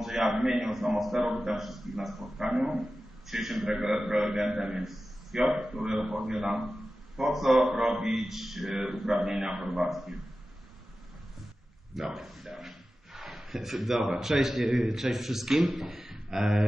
może ja w imieniu Samostero witam wszystkich na spotkaniu. Dzisiejszym prelegentem jest Piotr, który opowie nam, po co robić e, uprawnienia chorwackie. Dobra. Dobra, cześć, e, cześć wszystkim. E,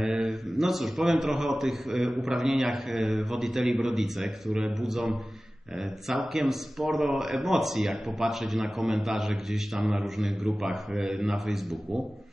no cóż, powiem trochę o tych uprawnieniach Woditeli Brodice, które budzą całkiem sporo emocji, jak popatrzeć na komentarze gdzieś tam na różnych grupach na Facebooku.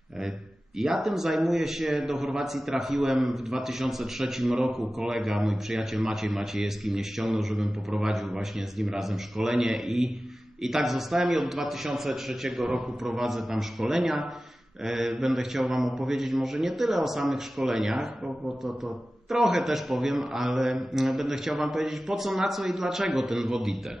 Ja tym zajmuję się, do Chorwacji trafiłem w 2003 roku. Kolega, mój przyjaciel Maciej Maciejewski mnie ściągnął, żebym poprowadził właśnie z nim razem szkolenie i, i tak zostałem i od 2003 roku prowadzę tam szkolenia. E, będę chciał Wam opowiedzieć może nie tyle o samych szkoleniach, bo, bo to, to trochę też powiem, ale mm, będę chciał Wam powiedzieć po co, na co i dlaczego ten Woditer.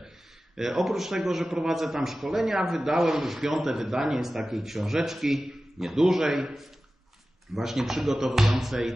E, oprócz tego, że prowadzę tam szkolenia, wydałem już piąte wydanie z takiej książeczki niedużej, właśnie przygotowującej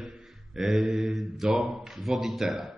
y, do woditera.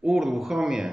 Uruchomię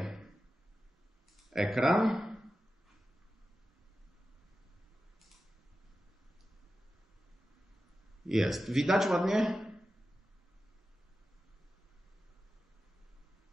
ekran. Jest. Widać ładnie?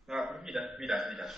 Tak, widać, widać, widać.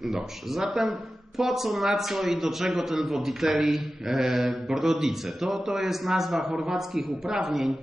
Dobrze. Zatem po co, na co i do czego ten Voditelli e, Brodice. To, to jest nazwa chorwackich uprawnień,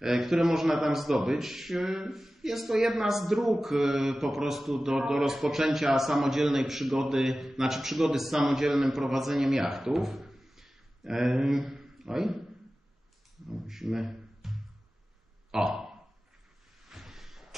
e, które można tam zdobyć. E, jest to jedna z dróg po prostu do, do rozpoczęcia samodzielnej przygody, znaczy przygody z samodzielnym prowadzeniem jachtów. Oj, musimy. O,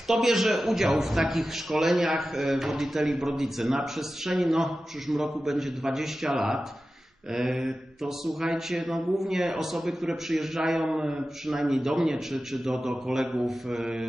kto bierze udział w takich szkoleniach e, Woditeli Brodice? Na przestrzeni, no w przyszłym roku będzie 20 lat. E, to słuchajcie, no głównie osoby, które przyjeżdżają e, przynajmniej do mnie czy, czy do, do kolegów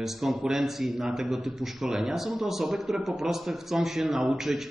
z konkurencji na tego typu szkolenia, są to osoby, które po prostu chcą się nauczyć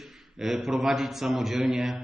prowadzić samodzielnie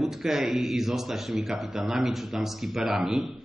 łódkę i, i zostać tymi kapitanami czy tam skiperami.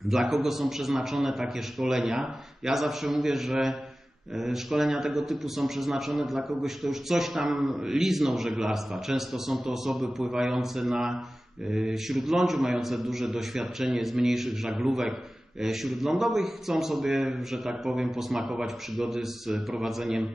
Dla kogo są przeznaczone takie szkolenia? Ja zawsze mówię, że szkolenia tego typu są przeznaczone dla kogoś, kto już coś tam liznął żeglarstwa. Często są to osoby pływające na e, śródlądziu, mające duże doświadczenie z mniejszych żaglówek e, śródlądowych. Chcą sobie, że tak powiem, posmakować przygody z prowadzeniem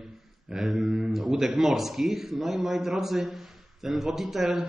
łódek morskich. No i moi drodzy, ten woditel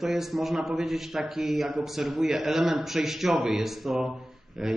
to jest, można powiedzieć, taki, jak obserwuję, element przejściowy. Jest to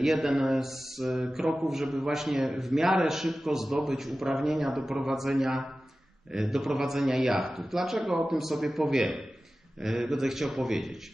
jeden z kroków, żeby właśnie w miarę szybko zdobyć uprawnienia do prowadzenia, do prowadzenia jachtów. Dlaczego o tym sobie powiem? Będę chciał powiedzieć.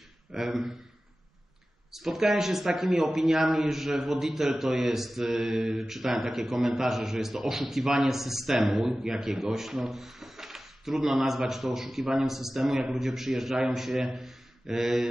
Spotkałem się z takimi opiniami, że woditel to jest, czytałem takie komentarze, że jest to oszukiwanie systemu jakiegoś. No, trudno nazwać to oszukiwaniem systemu, jak ludzie przyjeżdżają się E,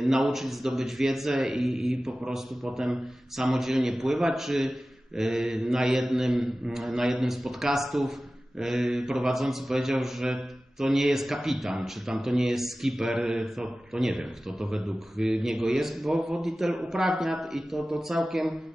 nauczyć zdobyć wiedzę i, i po prostu potem samodzielnie pływać, czy e, na jednym, na jednym z podcastów e, prowadzący powiedział, że to nie jest kapitan, czy tam to nie jest skipper, to, to nie wiem, kto to według niego jest, bo woditel uprawnia i to, to całkiem,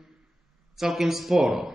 całkiem sporo.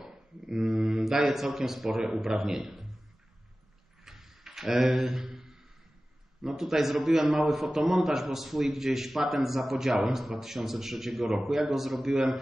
Mm, daje całkiem spore uprawnienia. No tutaj zrobiłem mały fotomontaż, bo swój gdzieś patent zapodziałem z 2003 roku. Ja go zrobiłem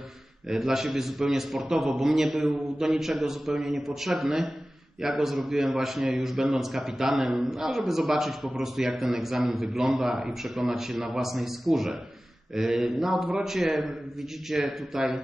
e, dla siebie zupełnie sportowo, bo mnie był do niczego zupełnie niepotrzebny. Ja go zrobiłem właśnie już będąc kapitanem, a żeby zobaczyć po prostu jak ten egzamin wygląda i przekonać się na własnej skórze. E, na odwrocie widzicie tutaj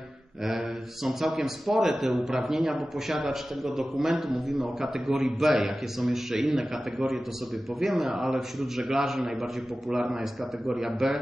są całkiem spore te uprawnienia, bo posiadacz tego dokumentu, mówimy o kategorii B, jakie są jeszcze inne kategorie, to sobie powiemy, ale wśród żeglarzy najbardziej popularna jest kategoria B,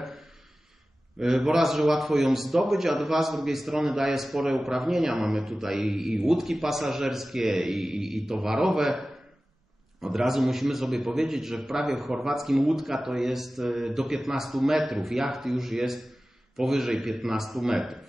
e, bo raz, że łatwo ją zdobyć, a dwa, z drugiej strony daje spore uprawnienia. Mamy tutaj i łódki pasażerskie, i, i, i towarowe. Od razu musimy sobie powiedzieć, że w prawie chorwackim łódka to jest e, do 15 metrów, jacht już jest powyżej 15 metrów.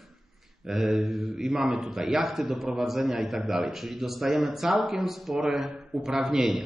I mamy tutaj jachty do prowadzenia i tak dalej, czyli dostajemy całkiem spore uprawnienia.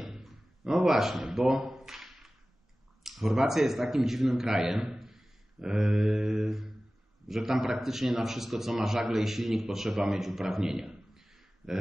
No właśnie, bo Chorwacja jest takim dziwnym krajem, yy, że tam praktycznie na wszystko, co ma żagle i silnik, potrzeba mieć uprawnienia. Yy,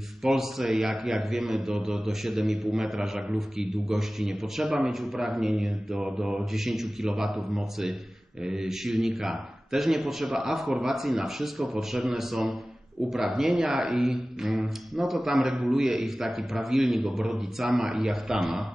w Polsce, jak, jak wiemy, do, do, do 7,5 metra żaglówki długości nie potrzeba mieć uprawnień, do, do 10 kW mocy yy, silnika też nie potrzeba, a w Chorwacji na wszystko potrzebne są uprawnienia i mm, no to tam reguluje ich taki prawilnik o Brodicama i Jachtama.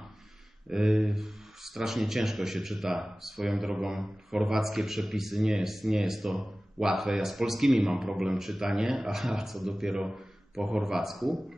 Yy, strasznie ciężko się czyta swoją drogą chorwackie przepisy, nie jest, nie jest to łatwe. Ja z polskimi mam problem czytanie, a co dopiero po chorwacku.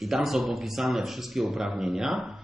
I tam są popisane wszystkie uprawnienia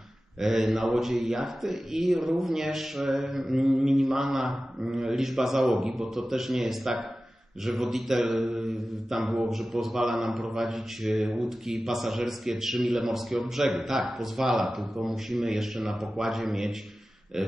na łodzie i jachty i również e, minimalna mm, liczba załogi, bo to też nie jest tak, że woditel e, tam było, że pozwala nam prowadzić łódki pasażerskie 3 mile morskie od brzegu. Tak, pozwala, tylko musimy jeszcze na pokładzie mieć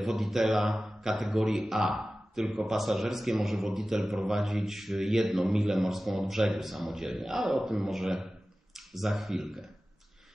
woditela kategorii A. Tylko pasażerskie może woditel prowadzić jedną milę morską od brzegu samodzielnie, ale o tym może za chwilkę.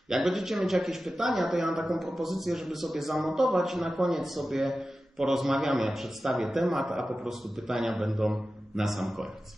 Jak będziecie mieć jakieś pytania, to ja mam taką propozycję, żeby sobie zanotować i na koniec sobie porozmawiamy. Ja przedstawię temat, a po prostu pytania będą na sam koniec.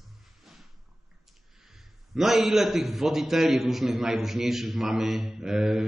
No i ile tych woditeli różnych, najróżniejszych mamy e,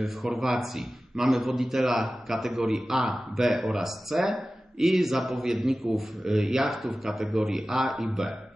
w Chorwacji? Mamy woditela kategorii A, B oraz C i zapowiedników e, jachtów kategorii A i B.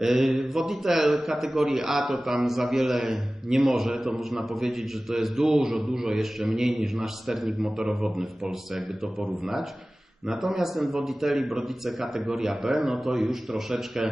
Y, Woditel kategorii A to tam za wiele nie może, to można powiedzieć, że to jest dużo, dużo jeszcze mniej niż nasz sternik motorowodny w Polsce, jakby to porównać. Natomiast ten Woditeli Brodice kategoria B, no to już troszeczkę,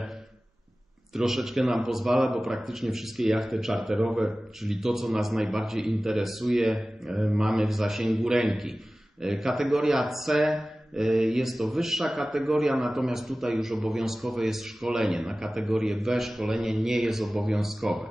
troszeczkę nam pozwala, bo praktycznie wszystkie jachty czarterowe, czyli to, co nas najbardziej interesuje, y, mamy w zasięgu ręki. Y, kategoria C jest to wyższa kategoria, natomiast tutaj już obowiązkowe jest szkolenie. Na kategorię B szkolenie nie jest obowiązkowe.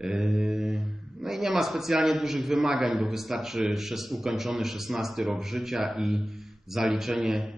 Y, no i nie ma specjalnie dużych wymagań, bo wystarczy ukończony 16 rok życia i zaliczenie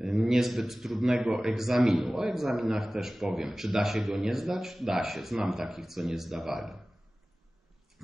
y, niezbyt trudnego egzaminu. O egzaminach też powiem. Czy da się go nie zdać? Da się. Znam takich, co nie zdawali.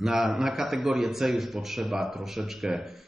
Na, na kategorię C już potrzeba troszeczkę E,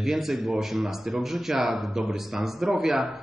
więcej było 18 rok życia, dobry stan zdrowia,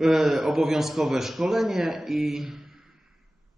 e, obowiązkowe szkolenie i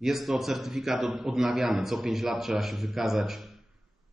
jest to certyfikat odnawiany. Co 5 lat trzeba się wykazać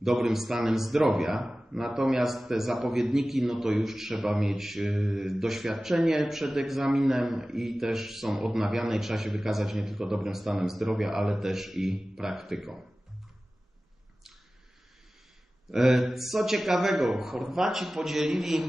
dobrym stanem zdrowia. Natomiast te zapowiedniki, no to już trzeba mieć e, doświadczenie przed egzaminem i też są odnawiane i trzeba się wykazać nie tylko dobrym stanem zdrowia, ale też i praktyką. E, co ciekawego, Chorwaci podzielili,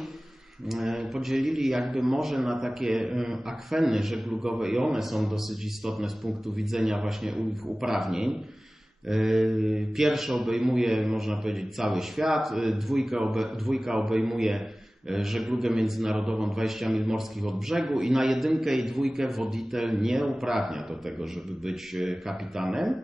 e, podzielili jakby morze na takie e, akweny żeglugowe i one są dosyć istotne z punktu widzenia właśnie ich uprawnień. Pierwsze obejmuje, można powiedzieć, cały świat, dwójka, obe, dwójka obejmuje żeglugę międzynarodową 20 mil morskich od brzegu i na jedynkę i dwójkę woditel nie uprawnia do tego, żeby być kapitanem.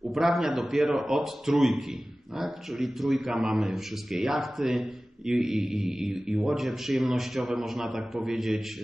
Uprawnia dopiero od trójki. Tak? Czyli trójka mamy wszystkie jachty i, i, i, i łodzie przyjemnościowe, można tak powiedzieć.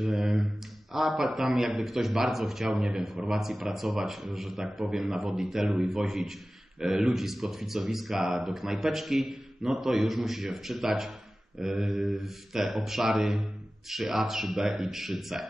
A tam jakby ktoś bardzo chciał, nie wiem, w Chorwacji pracować, że tak powiem, na woditelu i wozić e, ludzi z kotwicowiska do knajpeczki, no to już musi się wczytać e, w te obszary 3A, 3B i 3C.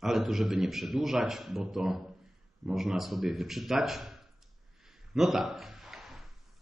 Ale tu, żeby nie przedłużać, bo to można sobie wyczytać. No tak,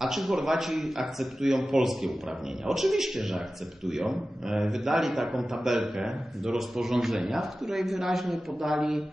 a czy Chorwaci akceptują polskie uprawnienia? Oczywiście, że akceptują. E, wydali taką tabelkę do rozporządzenia, w której wyraźnie podali,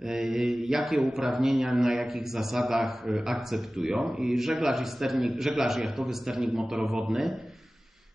e, jakie uprawnienia na jakich zasadach e, akceptują. I żeglarz, i sternik, żeglarz jachtowy, sternik motorowodny,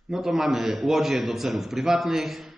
no to mamy łodzie do celów prywatnych,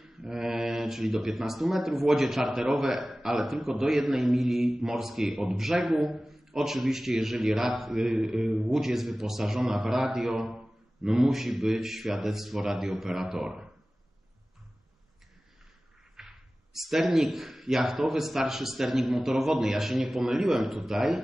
czyli do 15 metrów, łodzie czarterowe, ale tylko do jednej mili morskiej od brzegu Oczywiście, jeżeli rad, y, y, łódź jest wyposażona w radio, no musi być świadectwo radiooperatora. Sternik jachtowy, starszy sternik motorowodny. Ja się nie pomyliłem tutaj. E,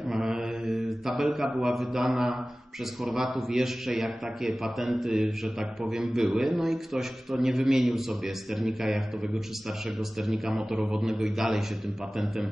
tabelka była wydana przez Chorwatów jeszcze jak takie patenty, że tak powiem, były. No i ktoś, kto nie wymienił sobie sternika jachtowego czy starszego sternika motorowodnego i dalej się tym patentem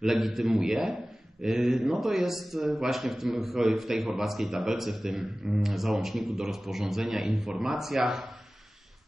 legitymuje, no to jest y, właśnie w, tym, w tej chorwackiej tabelce, w tym mm, załączniku do rozporządzenia informacja.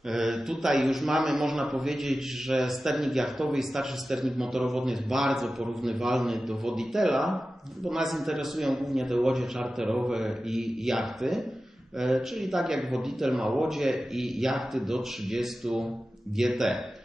Y, tutaj już mamy, można powiedzieć, że sternik jachtowy i starszy sternik motorowodny jest bardzo porównywalny do Woditela, bo nas interesują głównie te łodzie czarterowe i jachty, czyli tak jak Woditel ma łodzie i jachty do 30 GT.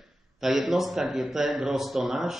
Ta jednostka GT Gross Tonnage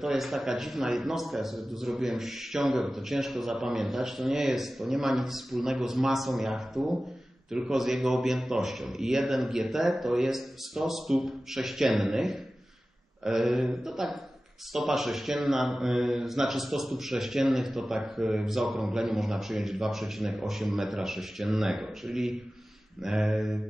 to jest taka dziwna jednostka, ja sobie tu zrobiłem ściągę, bo to ciężko zapamiętać, to nie jest, to nie ma nic wspólnego z masą jachtu, tylko z jego objętością. I 1 GT to jest 100 stóp sześciennych. To tak stopa sześcienna, znaczy 100 stóp sześciennych to tak w zaokrągleniu można przyjąć 2,8 metra sześciennego, czyli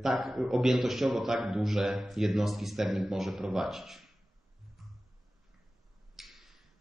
tak objętościowo tak duże jednostki sternik może prowadzić.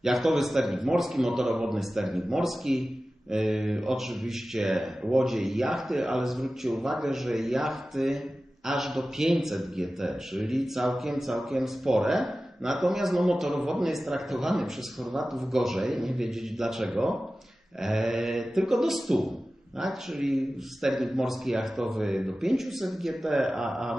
Jachtowy sternik morski, motorowodny sternik morski, Yy, oczywiście łodzie i jachty, ale zwróćcie uwagę, że jachty aż do 500 GT, czyli całkiem, całkiem spore. Natomiast no, motorowodny jest traktowany przez Chorwatów gorzej, nie wiedzieć dlaczego, e, tylko do 100. Tak? Czyli sternik morski jachtowy do 500 GT, a, a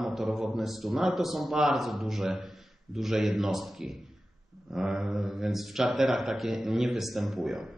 motorowodny 100. No ale to są bardzo duże, duże jednostki, e, więc w czarterach takie nie występują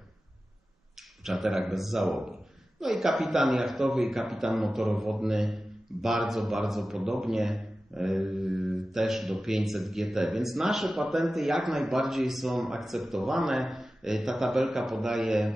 czarterach bez załogi. No i kapitan jachtowy i kapitan motorowodny bardzo, bardzo podobnie, yy, też do 500 GT, więc nasze patenty jak najbardziej są akceptowane. Yy, ta tabelka podaje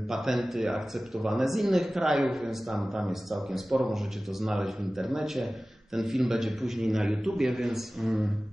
yy, patenty akceptowane z innych krajów, więc tam, tam jest całkiem sporo, możecie to znaleźć w internecie. Ten film będzie później na YouTubie, więc mm,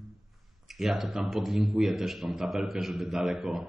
ja to tam podlinkuję też tą tabelkę, żeby daleko,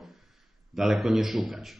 daleko nie szukać.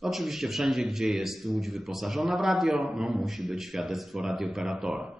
Oczywiście wszędzie, gdzie jest łódź wyposażona w radio, no, musi być świadectwo radiooperatora.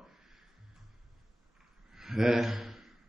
E,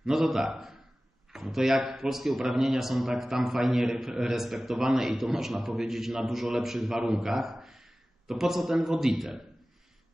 no to tak. No to jak polskie uprawnienia są tak tam fajnie respektowane i to można powiedzieć na dużo lepszych warunkach, to po co ten woditel?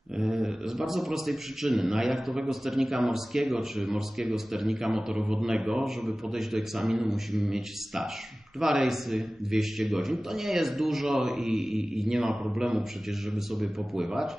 E, z bardzo prostej przyczyny. Na jachtowego sternika morskiego czy morskiego sternika motorowodnego, żeby podejść do egzaminu, musimy mieć staż. Dwa rejsy, 200 godzin. To nie jest dużo i, i, i nie ma problemu przecież, żeby sobie popływać,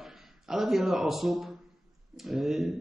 ale wiele osób y,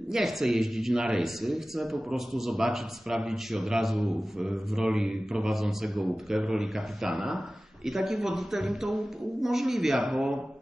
nie chce jeździć na rejsy, chce po prostu zobaczyć, sprawdzić się od razu w, w roli prowadzącego łódkę, w roli kapitana. I taki woditel im to umożliwia, bo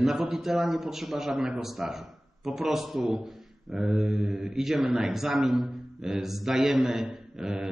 na woditela nie potrzeba żadnego stażu. Po prostu yy, idziemy na egzamin, yy, zdajemy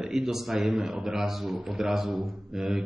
yy, i dostajemy od razu, od razu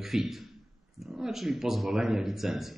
kwit, no, czyli pozwolenie, licencję.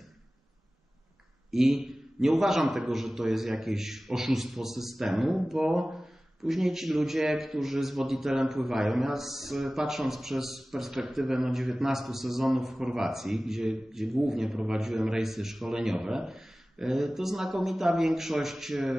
I nie uważam tego, że to jest jakieś oszustwo systemu, bo później ci ludzie, którzy z woditelem pływają, ja z, patrząc przez perspektywę no, 19 sezonów w Chorwacji, gdzie, gdzie głównie prowadziłem rejsy szkoleniowe, e, to znakomita większość e,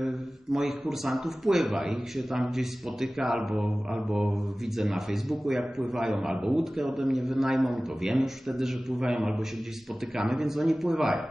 moich kursantów pływa. Ich się tam gdzieś spotyka, albo, albo widzę na Facebooku, jak pływają, albo łódkę ode mnie wynajmą, to wiem już wtedy, że pływają, albo się gdzieś spotykamy, więc oni pływają.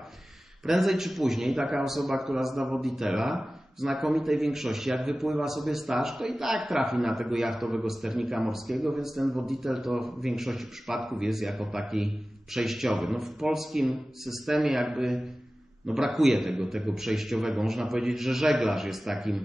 Prędzej czy później taka osoba, która zda woditela, w znakomitej większości, jak wypływa sobie staż, to i tak trafi na tego jachtowego sternika morskiego, więc ten woditel to w większości przypadków jest jako taki przejściowy. No w polskim systemie jakby no brakuje tego, tego przejściowego. Można powiedzieć, że żeglarz jest takim,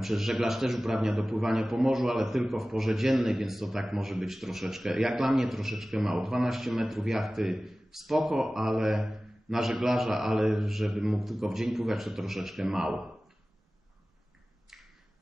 przecież żeglarz też uprawnia do pływania po morzu, ale tylko w porze dziennej, więc to tak może być troszeczkę, jak dla mnie troszeczkę mało. 12 metrów jachty spoko, ale na żeglarza, ale żeby mógł tylko w dzień pływać, to troszeczkę mało.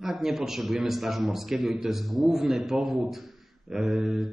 Tak, nie potrzebujemy stażu morskiego i to jest główny powód e,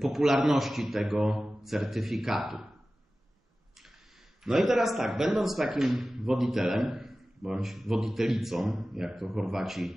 popularności tego certyfikatu. No i teraz tak, będąc takim woditelem, bądź woditelicą, jak to Chorwaci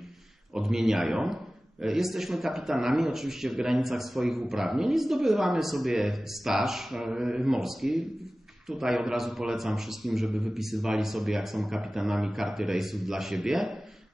odmieniają, e, jesteśmy kapitanami, oczywiście w granicach swoich uprawnień i zdobywamy sobie staż e, morski. Tutaj od razu polecam wszystkim, żeby wypisywali sobie, jak są kapitanami karty rejsów dla siebie.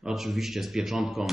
Oczywiście z pieczątką e,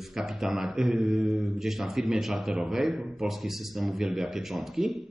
w kapitanach, e, gdzieś tam w firmie czarterowej, polski system uwielbia pieczątki,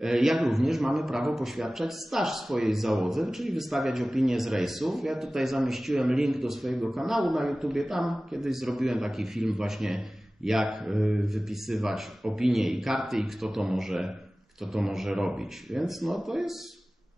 e, jak również mamy prawo poświadczać staż swojej załodze, czyli wystawiać opinie z rejsów. Ja tutaj zamieściłem link do swojego kanału na YouTubie, tam kiedyś zrobiłem taki film właśnie jak wypisywać opinie i karty i kto to może, kto to może robić. Więc no to jest,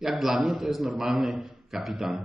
jak dla mnie, to jest normalny kapitan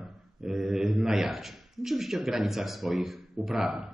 na jachcie. Oczywiście w granicach swoich uprawnień.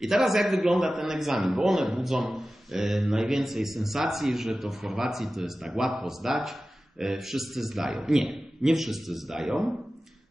I teraz jak wygląda ten egzamin? Bo one budzą e, najwięcej sensacji, że to w Chorwacji to jest tak łatwo zdać. E, wszyscy zdają. Nie, nie wszyscy zdają.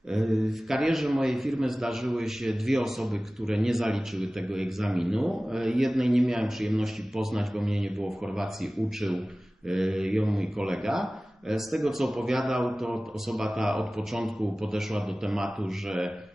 W karierze mojej firmy zdarzyły się dwie osoby, które nie zaliczyły tego egzaminu. Jednej nie miałem przyjemności poznać, bo mnie nie było w Chorwacji, uczył ją mój kolega. Z tego co opowiadał, to osoba ta od początku podeszła do tematu, że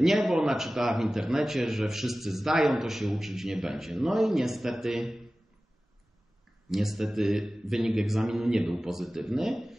nie, bo ona czytała w internecie, że wszyscy zdają, to się uczyć nie będzie. No i niestety, niestety wynik egzaminu nie był pozytywny.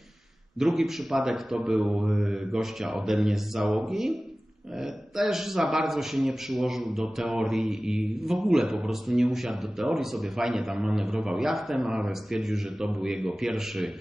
Drugi przypadek to był y, gościa ode mnie z załogi. E, też za bardzo się nie przyłożył do teorii i w ogóle po prostu nie usiadł do teorii, sobie fajnie tam manewrował jachtem, ale stwierdził, że to był jego pierwszy,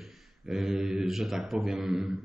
y, że tak powiem,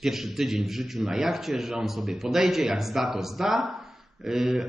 pierwszy tydzień w życiu na jachcie, że on sobie podejdzie, jak zda, to zda,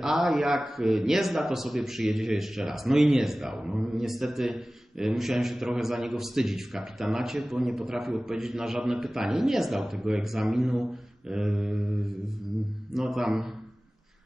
a jak nie zda, to sobie przyjedzie jeszcze raz. No i nie zdał. No, niestety musiałem się trochę za niego wstydzić w kapitanacie, bo nie potrafił odpowiedzieć na żadne pytanie. Nie zdał tego egzaminu. Y, no tam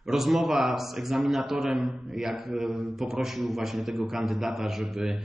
rozmowa z egzaminatorem, jak poprosił właśnie tego kandydata, żeby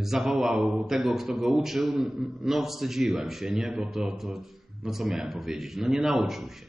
zawołał tego, kto go uczył, no wstydziłem się, nie? Bo to, to no co miałem powiedzieć? No nie nauczył się.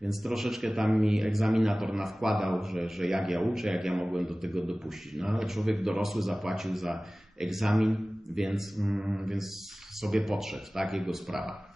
Więc troszeczkę tam mi egzaminator nawkładał, że, że jak ja uczę, jak ja mogłem do tego dopuścić. No ale człowiek dorosły zapłacił za egzamin, więc, mm, więc sobie podszedł, tak, jego sprawa.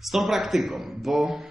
Z tą praktyką, bo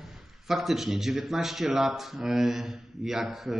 faktycznie 19 lat, e, jak e,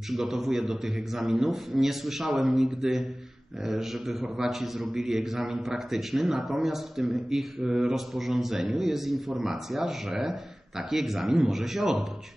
przygotowuję do tych egzaminów, nie słyszałem nigdy E, żeby Chorwaci zrobili egzamin praktyczny, natomiast w tym ich rozporządzeniu jest informacja, że taki egzamin może się odbyć.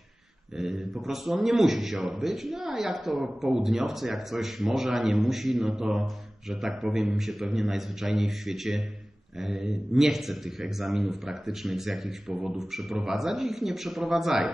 E, po prostu on nie musi się odbyć, no a jak to południowcy, jak coś może, a nie musi, no to, że tak powiem, im się pewnie najzwyczajniej w świecie nie chce tych egzaminów praktycznych z jakichś powodów przeprowadzać ich nie przeprowadzają.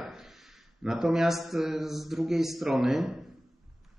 Natomiast z drugiej strony,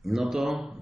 no to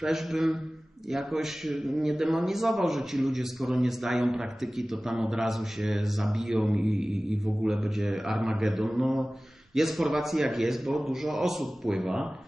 też bym jakoś nie demonizował, że ci ludzie, skoro nie zdają praktyki, to tam od razu się zabiją i, i w ogóle będzie Armagedon. No, jest w Chorwacji jak jest, bo dużo osób pływa.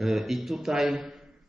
E, I tutaj,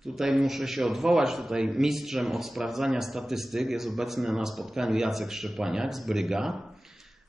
tutaj muszę się odwołać. Tutaj mistrzem od sprawdzania statystyk jest obecny na spotkaniu Jacek Szczepaniak z Bryga.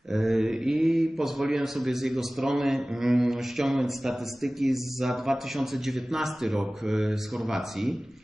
E, I pozwoliłem sobie z jego strony mm, ściągnąć statystyki za 2019 rok e, z Chorwacji.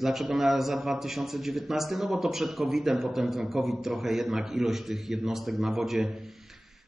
Dlaczego na, za 2019? No bo to przed COVID-em, potem ten COVID trochę jednak ilość tych jednostek na wodzie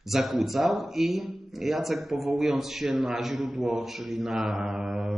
zakłócał i Jacek powołując się na źródło, czyli na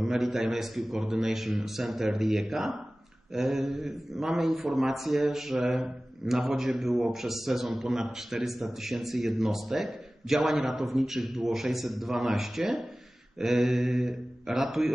Maritime Rescue Coordination Center Rijeka, e, mamy informację, że na wodzie było przez sezon ponad 400 tysięcy jednostek, działań ratowniczych było 612, Yy, ratuj,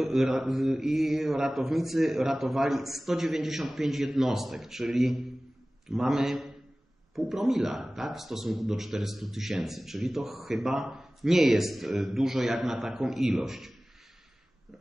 i ratownicy ratowali 195 jednostek, czyli mamy pół promila tak, w stosunku do 400 tysięcy, czyli to chyba nie jest y, dużo jak na taką ilość. Y,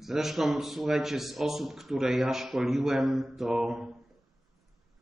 zresztą, słuchajcie, z osób, które ja szkoliłem, to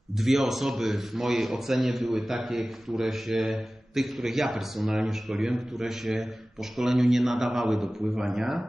dwie osoby w mojej ocenie były takie, które się tych, których ja personalnie szkoliłem, które się po szkoleniu nie nadawały do pływania.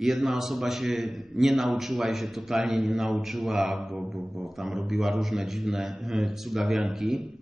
Jedna osoba się nie nauczyła i się totalnie nie nauczyła, bo, bo, bo tam robiła różne dziwne e, cudawianki.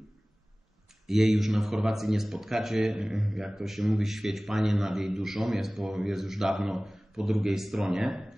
Jej już na w Chorwacji nie spotkacie, jak to się mówi, świeć panie nad jej duszą, jest, po, jest już dawno po drugiej stronie.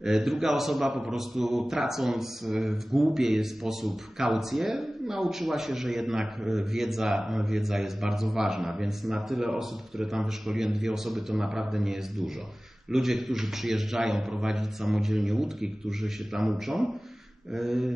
E, druga osoba po prostu tracąc e, w głupi sposób kaucję, nauczyła się, że jednak wiedza, wiedza jest bardzo ważna, więc na tyle osób, które tam wyszkoliłem, dwie osoby to naprawdę nie jest dużo. Ludzie, którzy przyjeżdżają prowadzić samodzielnie łódki, którzy się tam uczą,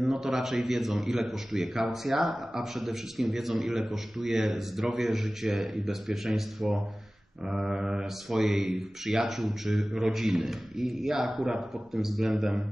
no to raczej wiedzą, ile kosztuje kaucja, a przede wszystkim wiedzą, ile kosztuje zdrowie, życie i bezpieczeństwo E, swojej przyjaciół czy rodziny. I ja akurat pod tym względem,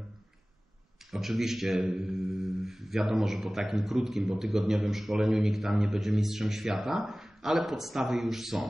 oczywiście y, wiadomo, że po takim krótkim, bo tygodniowym szkoleniu nikt tam nie będzie mistrzem świata, ale podstawy już są.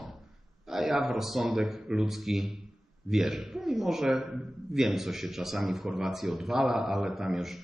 A ja w rozsądek ludzki wierzę. Pomimo, że wiem, co się czasami w Chorwacji odwala, ale tam już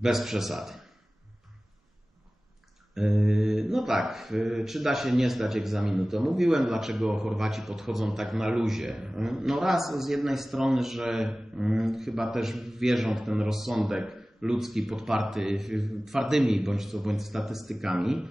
bez przesady. Yy, no tak, yy, czy da się nie zdać egzaminu? To mówiłem, dlaczego Chorwaci podchodzą tak na luzie. No raz z jednej strony, że chyba też wierzą w ten rozsądek ludzki podparty twardymi bądź co bądź statystykami.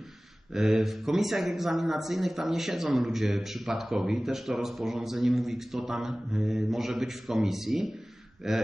W komisjach egzaminacyjnych tam nie siedzą ludzie przypadkowi, też to rozporządzenie mówi, kto tam może być w komisji.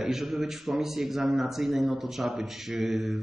I żeby być w komisji egzaminacyjnej, no to trzeba być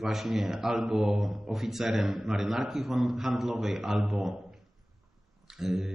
właśnie albo oficerem marynarki handlowej, albo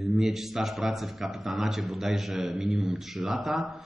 mieć staż pracy w kapitanacie bodajże minimum 3 lata,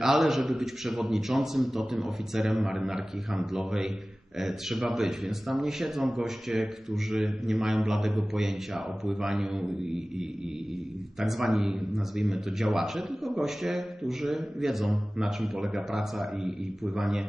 ale żeby być przewodniczącym, to tym oficerem marynarki handlowej E, trzeba być, więc tam nie siedzą goście, którzy nie mają bladego pojęcia o pływaniu i, i, i tak zwani, nazwijmy to działacze, tylko goście, którzy wiedzą na czym polega praca i, i pływanie,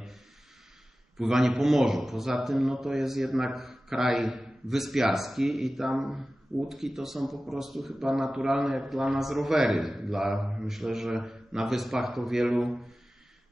pływanie po morzu. Poza tym no to jest jednak kraj wyspiarski i tam łódki to są po prostu chyba naturalne jak dla nas rowery. Dla, myślę, że na wyspach to wielu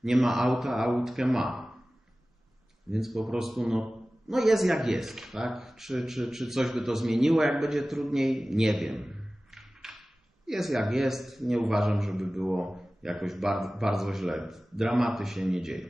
nie ma auta, a łódkę ma. Więc po prostu no, no jest jak jest, tak? Czy, czy, czy coś by to zmieniło, jak będzie trudniej? Nie wiem. Jest jak jest. Nie uważam, żeby było jakoś bardzo, bardzo źle. Dramaty się nie dzieją.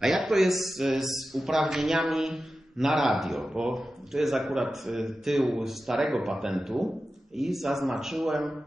A jak to jest z uprawnieniami na radio? Bo to jest akurat y, tył starego patentu i zaznaczyłem E,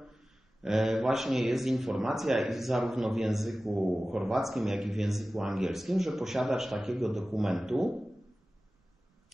właśnie jest informacja zarówno w języku chorwackim, jak i w języku angielskim, że posiadacz takiego dokumentu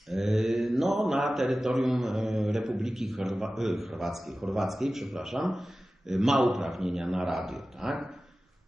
e, no, na terytorium e, Republiki Chorwa Chorwackiej, Chorwackiej przepraszam, ma uprawnienia na radio. Tak?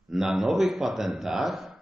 Na nowych patentach,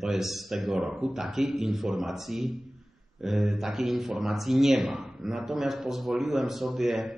to jest z tego roku, takiej informacji, takiej informacji nie ma. Natomiast pozwoliłem sobie E,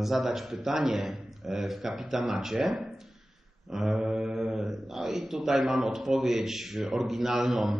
zadać pytanie e, w kapitanacie. E, no i tutaj mam odpowiedź oryginalną.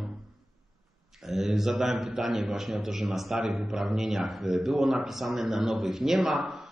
Zadałem pytanie właśnie o to, że na starych uprawnieniach było napisane, na nowych nie ma,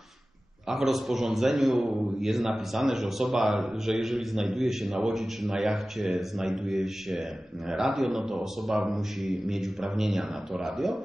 a w rozporządzeniu jest napisane, że osoba, że jeżeli znajduje się na łodzi czy na jachcie znajduje się radio, no to osoba musi mieć uprawnienia na to radio.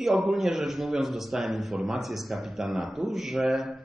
I ogólnie rzecz mówiąc, dostałem informację z kapitanatu, że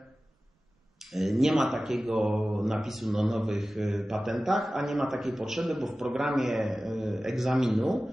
e, nie ma takiego napisu na nowych e, patentach, a nie ma takiej potrzeby, bo w programie e, egzaminu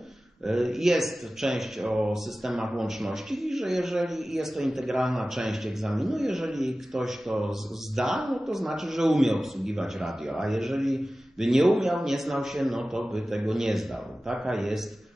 jest część o systemach łączności i że jeżeli jest to integralna część egzaminu, jeżeli ktoś to zda, no to znaczy, że umie obsługiwać radio, a jeżeli by nie umiał, nie znał się, no to by tego nie zdał. Taka jest,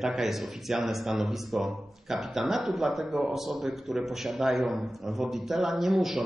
taka jest oficjalne stanowisko kapitanatu, dlatego osoby, które posiadają woditela nie muszą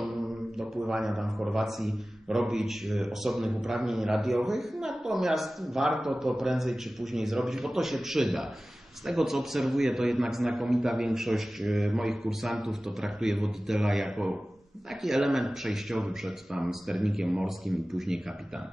do pływania tam w Chorwacji robić e, osobnych uprawnień radiowych, natomiast warto to prędzej czy później zrobić, bo to się przyda. Z tego co obserwuję, to jednak znakomita większość e, moich kursantów to traktuje woditela jako taki element przejściowy przed tam sternikiem morskim i później kapitanem.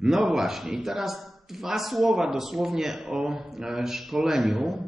No właśnie, i teraz Dwa słowa dosłownie o e, szkoleniu.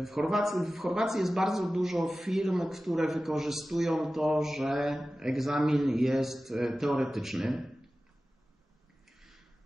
E, w Chorwacji, w Chorwacji jest bardzo dużo firm, które wykorzystują to, że egzamin jest e, teoretyczny.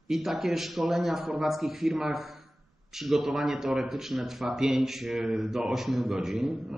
I takie szkolenia w chorwackich firmach, przygotowanie teoretyczne trwa 5 do 8 godzin.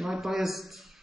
No i to jest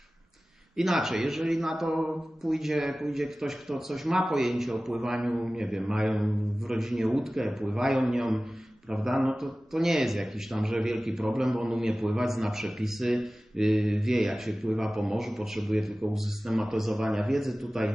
Inaczej, jeżeli na to pójdzie, pójdzie ktoś, kto coś ma pojęcie o pływaniu, nie wiem, mają w rodzinie łódkę, pływają nią, prawda, no to, to nie jest jakiś tam, że wielki problem, bo on umie pływać, zna przepisy, yy, wie jak się pływa po morzu, potrzebuje tylko usystematyzowania wiedzy. Tutaj,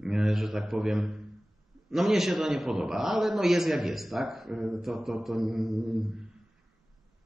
yy, że tak powiem, no mnie się to nie podoba, ale no jest jak jest, tak? Yy, to, to, to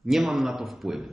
nie mam na to wpływu.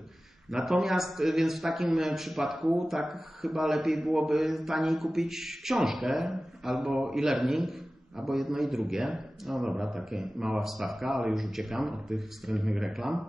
Natomiast, y, więc w takim y, przypadku tak chyba lepiej byłoby taniej kupić książkę albo e-learning, albo jedno i drugie. No dobra, takie mała wstawka, ale już uciekam od tych wstrętnych reklam.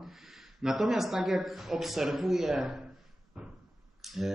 Natomiast tak jak obserwuję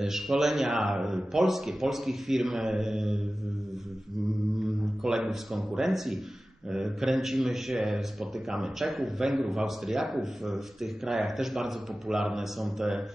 y, szkolenia polskie, polskich firm, kolegów z konkurencji, E, kręcimy się, spotykamy Czechów, Węgrów, Austriaków. W tych krajach też bardzo popularne są te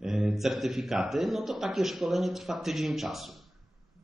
e, certyfikaty. No to takie szkolenie trwa tydzień czasu.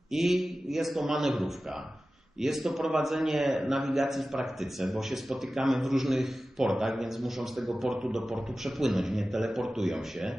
I jest to manewrówka. Jest to prowadzenie nawigacji w praktyce, bo się spotykamy w różnych portach, więc muszą z tego portu do portu przepłynąć, nie teleportują się.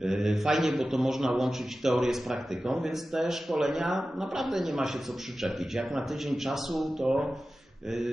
E, fajnie, bo to można łączyć teorię z praktyką, więc te szkolenia naprawdę nie ma się co przyczepić. Jak na tydzień czasu, to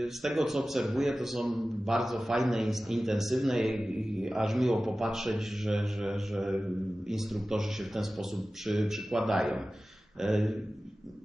z tego co obserwuję, to są bardzo fajne, intensywne i aż miło popatrzeć, że, że, że instruktorzy się w ten sposób przy, przykładają.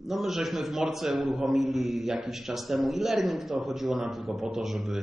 No my żeśmy w Morce uruchomili jakiś czas temu e-learning, to chodziło nam tylko po to, żeby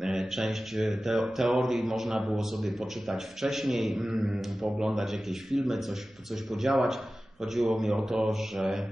e, część teorii można było sobie poczytać wcześniej, mm, pooglądać jakieś filmy, coś, coś podziałać. Chodziło mi o to, że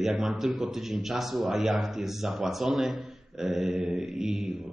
jak mam tylko tydzień czasu, a jacht jest zapłacony i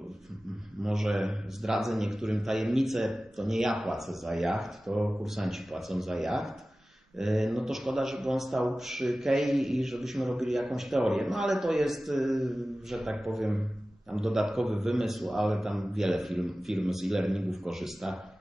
może zdradzę niektórym tajemnicę, to nie ja płacę za jacht, to kursanci płacą za jacht E, no to szkoda, żeby on stał przy Kei i żebyśmy robili jakąś teorię. No ale to jest, e, że tak powiem, tam dodatkowy wymysł, ale tam wiele firm, firm z e-learningów korzysta.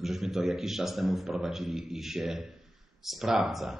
Żeśmy to jakiś czas temu wprowadzili i się sprawdza.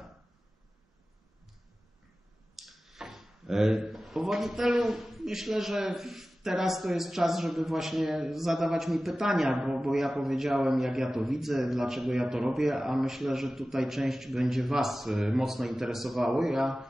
E, Powoditelu myślę, że teraz to jest czas, żeby właśnie zadawać mi pytania, bo, bo ja powiedziałem, jak ja to widzę, dlaczego ja to robię, a myślę, że tutaj część będzie Was y, mocno interesowało. Ja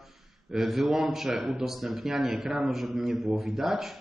y, wyłączę udostępnianie ekranu, żeby mnie było widać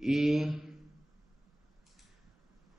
i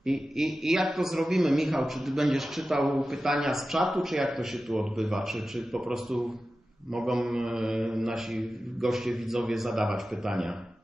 i, i, I jak to zrobimy, Michał? Czy ty będziesz czytał pytania z czatu, czy jak to się tu odbywa? Czy, czy po prostu mogą y, nasi goście, widzowie zadawać pytania?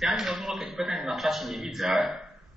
Specjalnie za dużo tych pytań na czasie nie widzę,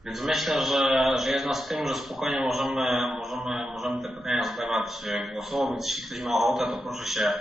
więc myślę, że, że jest nas tym, że spokojnie możemy, możemy, możemy te pytania zadawać e, głosowo, więc jeśli ktoś ma ochotę, to proszę się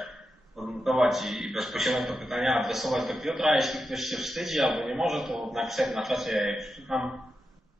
odmutować i, i bezpośrednio to pytania adresować do Piotra. Jeśli ktoś się wstydzi albo nie może, to napisać na czacie, ja je przeczytam,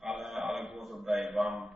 ale, ale głos oddaję Wam.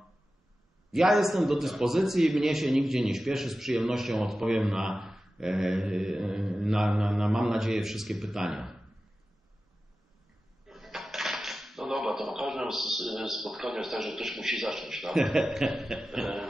Ja jestem do dyspozycji, mnie się nigdzie nie śpieszy, z przyjemnością odpowiem na, e, na, na, na mam nadzieję, wszystkie pytania. To na każdym spotkaniu jest tak, że ktoś musi zacząć, tak?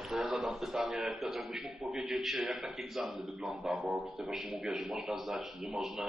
To ja zadam pytanie, Piotr, jakbyś mógł powiedzieć, jak taki egzamin wygląda, bo tutaj właśnie mówię, że można zdać, nie można,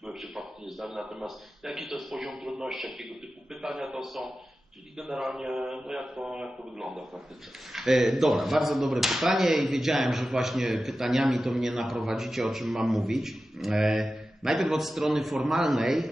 były przypadki niezdane, natomiast jaki to jest poziom trudności, jakiego typu pytania to są, Czyli generalnie, no jak, to, jak to wygląda w praktyce? E, dobra, bardzo dobre pytanie i wiedziałem, że właśnie pytaniami to mnie naprowadzicie, o czym mam mówić. E, najpierw od strony formalnej.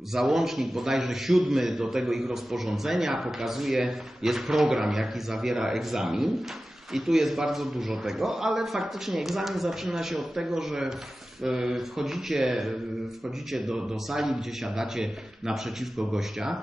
E, załącznik bodajże siódmy do tego ich rozporządzenia pokazuje, jest program, jaki zawiera egzamin. I tu jest bardzo dużo tego, ale faktycznie egzamin zaczyna się od tego, że wchodzicie, wchodzicie do, do sali, gdzie siadacie naprzeciwko gościa.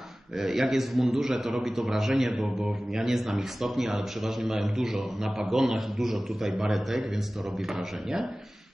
Jak jest w mundurze, to robi to wrażenie, bo, bo ja nie znam ich stopni, ale przeważnie mają dużo na pagonach, dużo tutaj baretek, więc to robi wrażenie.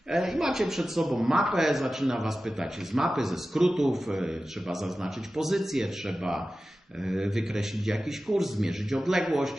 E, I macie przed sobą mapę, zaczyna Was pytać z mapy, ze skrótów, e, trzeba zaznaczyć pozycję, trzeba e, wykreślić jakiś kurs, zmierzyć odległość.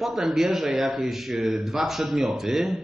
Potem bierze jakieś dwa przedmioty,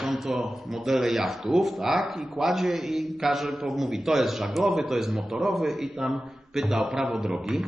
są to modele jachtów, tak, i kładzie i każe, mówi, to jest żaglowy, to jest motorowy i tam pyta o prawo drogi.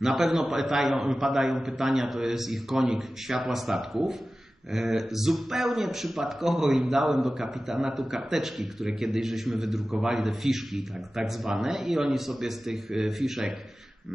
Na pewno padają, padają pytania, to jest ich konik światła statków. E, zupełnie przypadkowo im dałem do kapitanatu karteczki, które kiedyś żeśmy wydrukowali, te fiszki tak, tak zwane i oni sobie z tych e, fiszek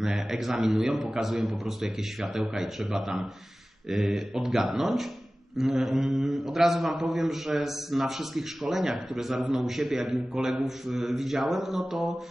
e, egzaminują, pokazują po prostu jakieś światełka i trzeba tam odgadnąć. Od razu Wam powiem, że na wszystkich szkoleniach, które zarówno u siebie, jak i u kolegów widziałem, no to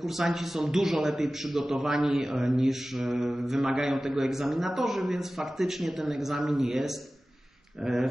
kursanci są dużo lepiej przygotowani niż wymagają tego egzaminatorzy, więc faktycznie ten egzamin jest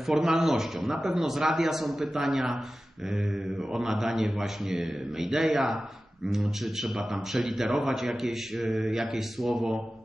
formalnością. Na pewno z radia są pytania o nadanie właśnie Maydaya, czy trzeba tam przeliterować jakieś, jakieś słowo,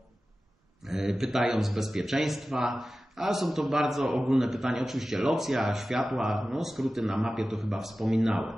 pytają z bezpieczeństwa, ale są to bardzo ogólne pytania. Oczywiście locja, światła, no skróty na mapie to chyba wspominałem.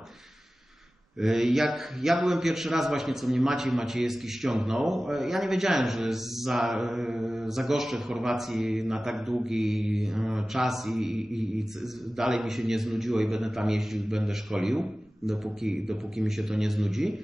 Y, jak ja byłem pierwszy raz właśnie, co mnie Maciej Maciejewski ściągnął, y, ja nie wiedziałem, że za, y, zagoszczę w Chorwacji na tak długi czas i, i, i, dalej mi się nie znudziło i będę tam jeździł, będę szkolił, dopóki, dopóki mi się to nie znudzi.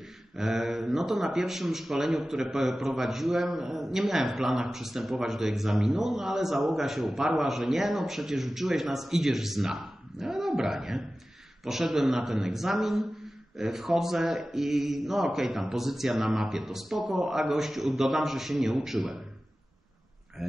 No to na pierwszym szkoleniu, które prowadziłem, nie miałem w planach przystępować do egzaminu, no ale załoga się uparła, że nie, no przecież uczyłeś nas, idziesz zna. No dobra, nie? Poszedłem na ten egzamin. E, wchodzę i no okej, okay, tam pozycja na mapie to spoko, a gościu, dodam, że się nie uczyłem. E,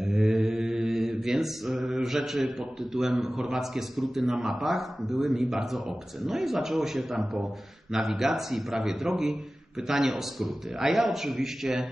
więc rzeczy pod tytułem chorwackie skróty na mapach były mi bardzo obce. No i zaczęło się tam po nawigacji, prawie drogi, pytanie o skróty. A ja oczywiście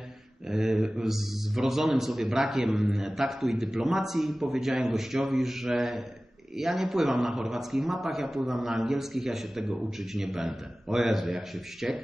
z wrodzonym sobie brakiem taktu i dyplomacji powiedziałem gościowi, że ja nie pływam na chorwackich mapach, ja pływam na angielskich, ja się tego uczyć nie będę. O Jezu, jak się wściekł.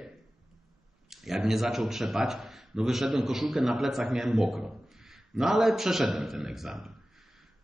Jak mnie zaczął trzepać, no wyszedłem, koszulkę na plecach miałem mokrą. No ale przeszedłem ten egzamin.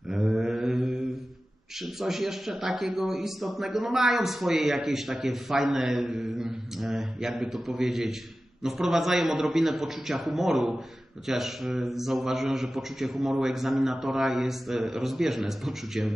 Yy, czy coś jeszcze takiego istotnego? No mają swoje jakieś takie fajne, yy, jakby to powiedzieć, no wprowadzają odrobinę poczucia humoru, chociaż yy, zauważyłem, że poczucie humoru egzaminatora jest rozbieżne z poczuciem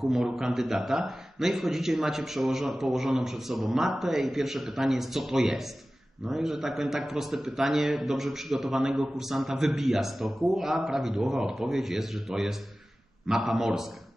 humoru kandydata. No i wchodzicie i macie położoną przed sobą mapę i pierwsze pytanie jest, co to jest? No i że tak powiem, tak proste pytanie dobrze przygotowanego kursanta wybija z toku, a prawidłowa odpowiedź jest, że to jest mapa morska.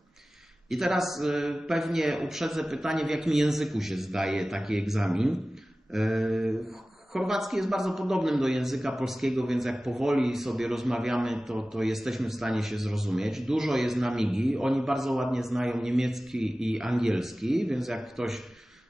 I teraz y, pewnie uprzedzę pytanie, w jakim języku się zdaje taki egzamin. Y, chorwacki jest bardzo podobnym do języka polskiego, więc jak powoli sobie rozmawiamy, to, to jesteśmy w stanie się zrozumieć. Dużo jest na migi. Oni bardzo ładnie znają niemiecki i angielski, więc jak ktoś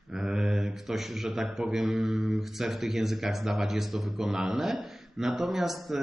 E, ktoś, że tak powiem, chce w tych językach zdawać, jest to wykonalne. Natomiast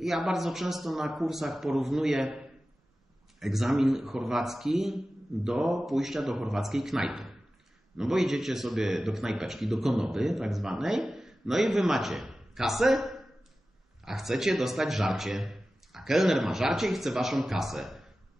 ja bardzo często na kursach porównuję egzamin chorwacki do pójścia do chorwackiej knajpy. No bo idziecie sobie do knajpeczki, do konoby tak zwanej, no i wy macie kasę, a chcecie dostać żarcie. A kelner ma żarcie i chce waszą kasę.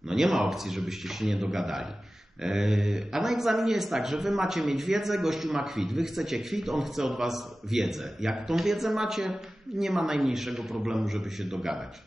No nie ma opcji, żebyście się nie dogadali. E, a na egzaminie jest tak, że wy macie mieć wiedzę, gościu ma kwit. Wy chcecie kwit, on chce od was wiedzę. Jak tą wiedzę macie, nie ma najmniejszego problemu, żeby się dogadać.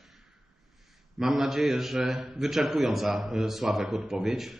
Mam nadzieję, że wyczerpująca e, Sławek odpowiedź.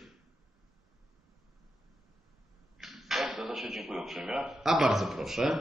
Tak, to się dziękuję uprzejmie. A bardzo proszę.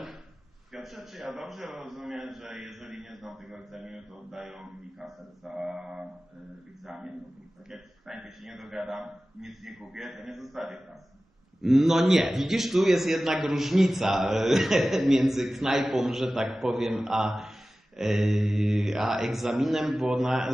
Piotrze, czy ja dobrze rozumiem, że jeżeli nie znam tego egzaminu, to oddają mi kasę za e, egzamin? tak jak w knajpie się nie dogadam, nic nie kupię, to nie zostawię kasy. No nie, widzisz, tu jest jednak różnica między knajpą, że tak powiem, a, e, a egzaminem, bo na, e,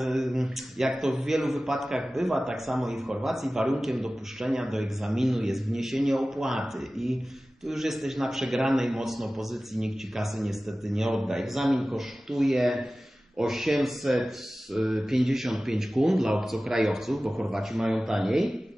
jak to w wielu wypadkach bywa, tak samo i w Chorwacji, warunkiem dopuszczenia do egzaminu jest wniesienie opłaty i tu już jesteś na przegranej mocno pozycji, nikt ci kasy niestety nie odda. Egzamin kosztuje 855 kun dla obcokrajowców, bo Chorwaci mają taniej,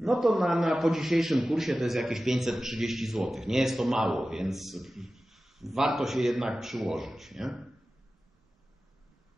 no to na, na, po dzisiejszym kursie to jest jakieś 530 zł. Nie jest to mało, więc warto się jednak przyłożyć. Nie?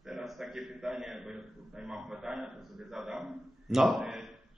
Teraz takie pytanie, bo ja tutaj mam pytania, to sobie zadam. No. E,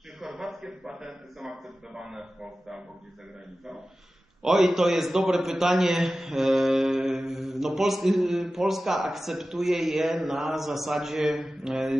czy chorwackie patenty są akceptowane w Polsce albo gdzieś za granicą? Oj, to jest dobre pytanie. E, no, Polska akceptuje je na zasadzie, e,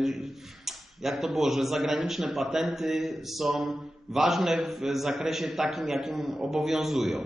jak to było, że zagraniczne patenty są ważne w zakresie takim, jakim obowiązują.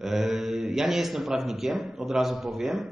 E, ja nie jestem prawnikiem, od razu powiem.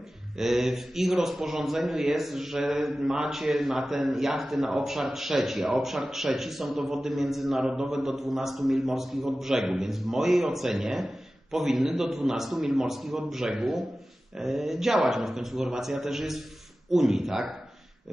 W ich rozporządzeniu jest, że macie na ten jachty na obszar trzeci, a obszar trzeci są to wody międzynarodowe do 12 mil morskich od brzegu, więc w mojej ocenie powinny do 12 mil morskich od brzegu e, działać. No w końcu Chorwacja też jest w Unii, tak? E,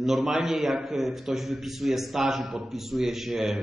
normalnie jak ktoś wypisuje staż i podpisuje się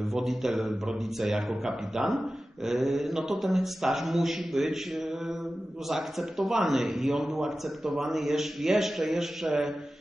e, woditel Brodice jako kapitan, no to ten staż musi być zaakceptowany i on był akceptowany jeszcze, jeszcze E,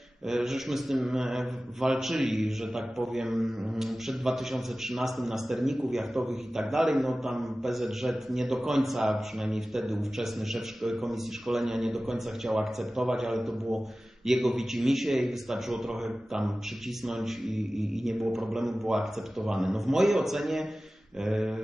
żeśmy z tym e, walczyli, że tak powiem, mm, przed 2013 na sterników jachtowych i tak dalej, no tam PZZ nie do końca, przynajmniej wtedy ówczesny szef Komisji Szkolenia nie do końca chciał akceptować, ale to było jego widzimisię i wystarczyło trochę tam przycisnąć i, i, i nie było problemu, było akceptowane. No w mojej ocenie e,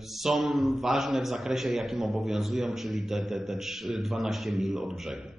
są ważne w zakresie, jakim obowiązują, czyli te, te, te 12 mil od brzegu.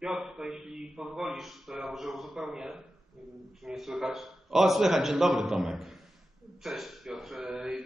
Piotr, to jeśli pozwolisz, to ja może uzupełnię. Czy mnie słychać? O, słychać. Dzień dobry, Tomek. Cześć, Piotr.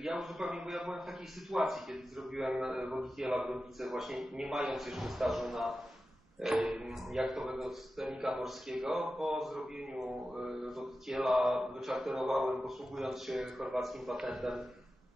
Ja uzupełnię, bo ja byłem w takiej sytuacji, kiedy zrobiłem wodiciela w Rodnicy, właśnie nie mając jeszcze stażu na jachtowego sternika morskiego. Po zrobieniu wodiciela wyczarterowałem, posługując się chorwackim patentem,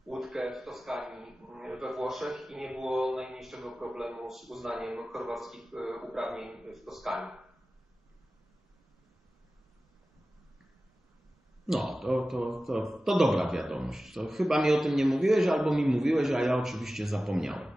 łódkę w Toskanii we Włoszech i nie było najmniejszego problemu z uznaniem chorwackich e, uprawnień w Toskanii. No, to, to, to, to dobra wiadomość. To chyba mi o tym nie mówiłeś, albo mi mówiłeś, a ja oczywiście zapomniałem.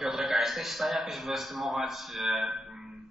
Piotrek, a jesteś w stanie jakoś wyestymować, e, mm,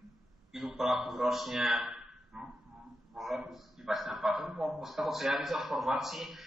ilu Polaków rocznie może uzyskiwać ten patent? Bo, z tego co ja widzę w Chorwacji,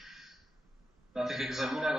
na tych egzaminach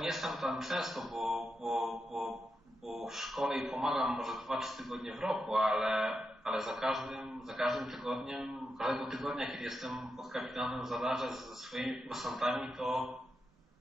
nie jestem tam często, bo, bo, bo, bo w szkole i pomagam może 2-3 tygodnie w roku, ale, ale za, każdym, za każdym tygodniem, każdego tygodnia, kiedy jestem pod kapitanem zadarze ze swoimi kursantami, to,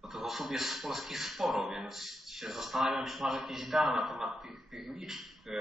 to tych osób jest z Polski sporo, więc się zastanawiam, czy masz jakieś dane na temat tych, tych liczb e,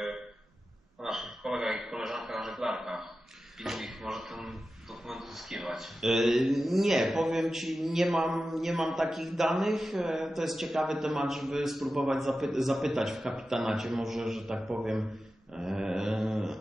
o naszych kolegach i koleżankach żeglarkach. Ilu ich może ten dokument uzyskiwać? Yy, Nie, powiem Ci, nie mam, nie mam takich danych. E, To jest ciekawy temat, żeby spróbować zapy- zapytać w kapitanacie, może, że tak powiem, e,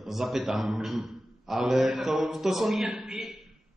zapytam, ale to, to są...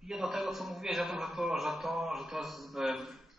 Piję do tego, co mówiłeś o tym, że to, że to, że to jest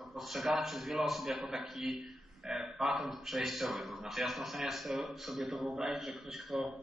e, postrzegane przez wiele osób jako taki e, patent przejściowy. To znaczy, ja jestem w stanie sobie- sobie to wyobrazić, że ktoś, kto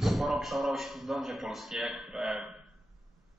sporo przeorał śródlądzie polskie, które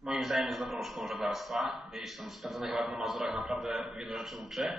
moim zdaniem jest dobrą szkołą żeglarstwa. Tam spędzonych lat na Mazurach naprawdę wiele rzeczy uczy.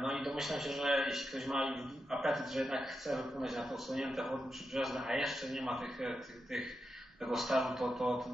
No i domyślam się, że jeśli ktoś ma apetyt, że jednak chce wypłynąć na to usunięte wody przybrzeżne, a jeszcze nie ma tych, tych, tych, tego stażu, to, to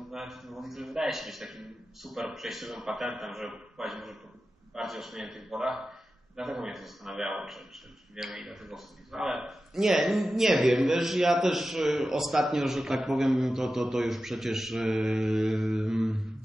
ten, wodnik wydaje się być takim super przejściowym patentem, żeby pływać może po bardziej osuniętych wodach. Dlatego mnie to zastanawiało, czy, czy, czy wiemy ile tego osób jest. Ale Nie, nie wiem, wiesz, ja też y, ostatnio, że tak powiem, to, to, to już przecież y,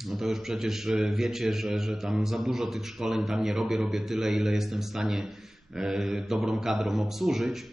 no to już przecież y, wiecie, że, że tam za dużo tych szkoleń tam nie robię, robię tyle, ile jestem w stanie dobrą kadrą obsłużyć.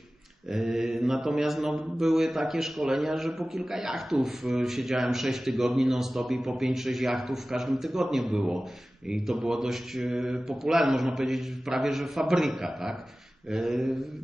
Y, Natomiast no, były takie szkolenia, że po kilka jachtów y, siedziałem 6 tygodni non-stop i po 5-6 jachtów w każdym tygodniu było. I to było dość y, popularne, można powiedzieć prawie, że fabryka, tak?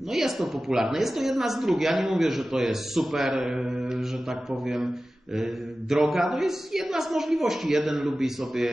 No jest to popularne. Jest to jedna z drugiej. Ja nie mówię, że to jest super, że tak powiem, droga. To jest jedna z możliwości. Jeden lubi sobie,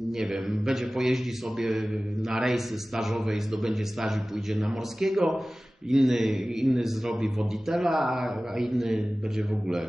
nie wiem, będzie pojeździ sobie na rejsy stażowe i zdobędzie staż i pójdzie na morskiego. Inny, inny zrobi woditela, a, a inny będzie w ogóle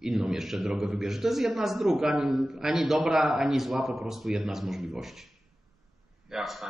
inną jeszcze drogę wybierze. To jest jedna z dróg, ani, ani dobra, ani zła, po prostu jedna z możliwości. Jasne.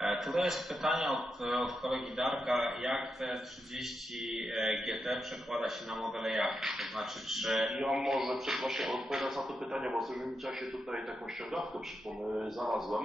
E, Tutaj jest pytanie od, od kolegi Darka, jak te 30 GT przekłada się na modele jachty? To znaczy, czy Ja może przed właśnie odpowiadając na to pytanie, bo w tym czasie tutaj taką ściągawkę przypomnę, znalazłem.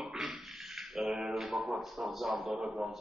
E, No akurat sprawdzałem robiąc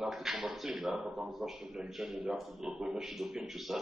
na akty komercyjne, bo tam jest właśnie ograniczenie aktów do pojemności do 500.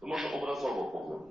To może obrazowo powiem.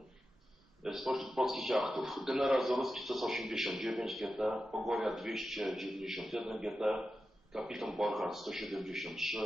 E, Spośród polskich jachtów General Zorowski CS89 GT, Pogłowia 291 GT, Kapitan Borchardt 173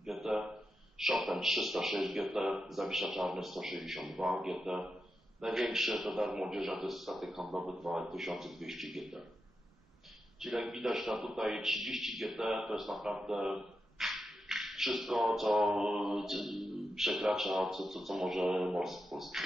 GT, Chopin 306 GT, Zawisza Czarny 162 GT. Największy to dar młodzieży, to jest statek handlowy 2200 GT. Czyli jak widać no tutaj 30 GT to jest naprawdę wszystko, co przekracza, co, co, co może morski polski.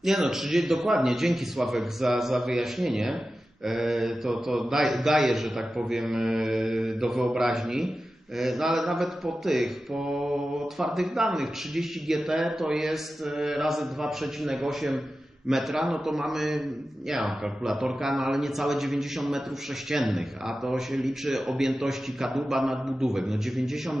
Nie no, 30, dokładnie. Dzięki Sławek za, za wyjaśnienie. E, To, to daje, daje, że tak powiem, e, do wyobraźni. E, No ale nawet po tych, po twardych danych 30 GT to jest razy 2,8 metra, no to mamy, nie mam kalkulatorka, no ale niecałe 90 metrów sześciennych, a to się liczy objętości kadłuba nadbudówek. No 90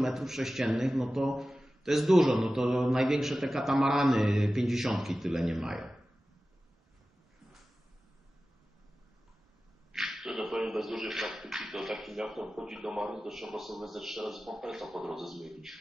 metrów sześciennych, no to, to jest dużo, no to największe te katamarany 50 tyle nie mają. Szczerze powiem, bez dużej to takim jachtem wchodzi do maryn, to trzeba sobie ze trzy razy kompresa po drodze zmienić.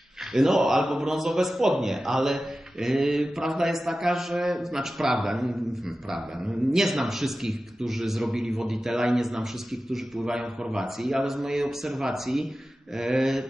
No, albo brązowe spodnie, ale yy, prawda jest taka, że, znaczy prawda, n- prawda, no, nie znam wszystkich, którzy zrobili woditela i nie znam wszystkich, którzy pływają w Chorwacji, ale z mojej obserwacji yy,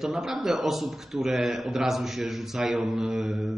to naprawdę osób, które od razu się rzucają yy,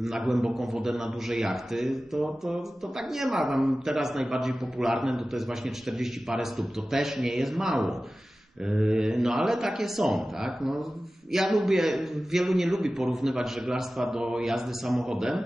na głęboką wodę na duże jachty, to, to, to tak nie ma. Tam teraz najbardziej popularne to, to jest właśnie 40 parę stóp, to też nie jest mało. Yy, No ale takie są, tak? No, ja lubię, wielu nie lubi porównywać żeglarstwa do jazdy samochodem.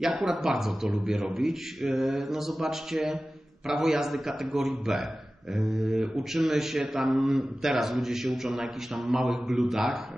Ja akurat bardzo to lubię robić. Yy, No zobaczcie, prawo jazdy kategorii B. Yy, Uczymy się tam, teraz ludzie się uczą na jakichś tam małych glutach,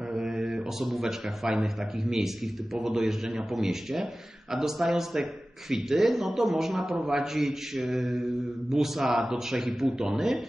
osobóweczkach fajnych, takich miejskich, typowo do jeżdżenia po mieście, a dostając te kwity, no to można prowadzić busa do 3,5 tony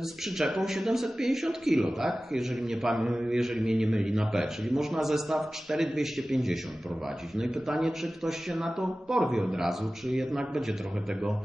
z przyczepą 750 kg, tak? Jeżeli mnie, jeżeli mnie nie myli na P, czyli można zestaw 4,250 prowadzić. No i pytanie, czy ktoś się na to porwie od razu, czy jednak będzie trochę tego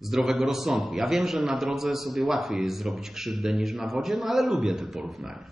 zdrowego rozsądku. Ja wiem, że na drodze sobie łatwiej jest zrobić krzywdę niż na wodzie, no ale lubię te porównania.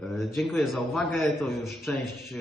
E, Dziękuję za uwagę. To już część, e,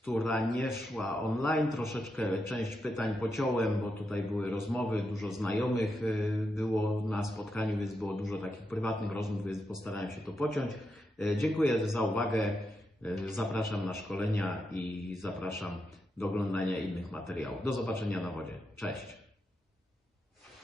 która nie szła online. Troszeczkę część pytań pociąłem, bo tutaj były rozmowy, dużo znajomych e, było na spotkaniu, więc było dużo takich prywatnych rozmów, więc postarałem się to pociąć. E, Dziękuję za uwagę. E, Zapraszam na szkolenia i zapraszam do oglądania innych materiałów. Do zobaczenia na wodzie. Cześć.